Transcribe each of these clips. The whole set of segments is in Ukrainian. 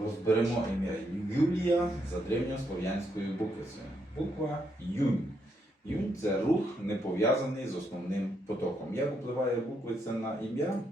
Розберемо ім'я Юлія за древньослов'янською буквицею. Буква Юнь. Юнь це рух, не пов'язаний з основним потоком. Як впливає буквиця на ім'я?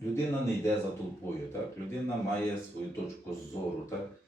Людина не йде за толпою, так? людина має свою точку зору. Так?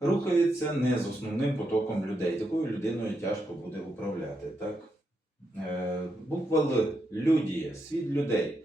Рухається не з основним потоком людей. Такою людиною тяжко буде управляти. Так? Е, буква Л людіє, світ людей.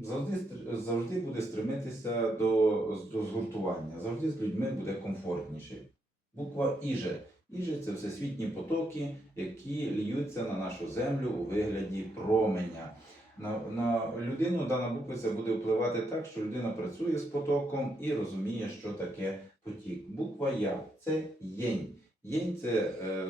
Завжди, завжди буде стремитися до, до згуртування, завжди з людьми буде комфортніше. Буква Іже. Іже це всесвітні потоки, які льються на нашу землю у вигляді променя. На, на людину дана буквиця буде впливати так, що людина працює з потоком і розуміє, що таке потік. Буква Я це єнь. Єнь це е,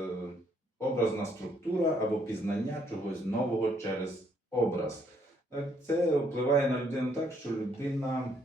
образна структура або пізнання чогось нового через образ. Це впливає на людину так, що людина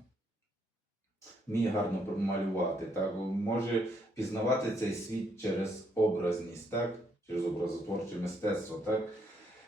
вміє гарно промалювати, так, може пізнавати цей світ через образність, так, через образотворче мистецтво. Так.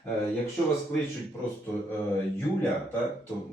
Е, якщо вас кличуть просто е, Юля, так, то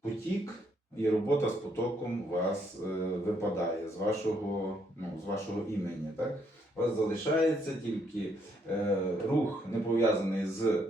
потік і робота з потоком вас е, випадає з вашого, ну, з вашого імені. Так. У вас залишається тільки е, рух, не пов'язаний з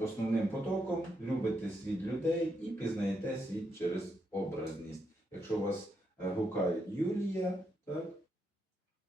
основним потоком, любите світ людей і пізнаєте світ через образність. Якщо вас гукає гукають Юлія, так,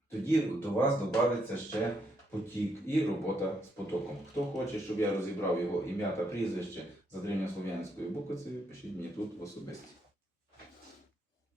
тоді до вас додається ще потік і робота з потоком. Хто хоче, щоб я розібрав його ім'я та прізвище за древньослов'янською буквицею, пишіть мені тут особисті.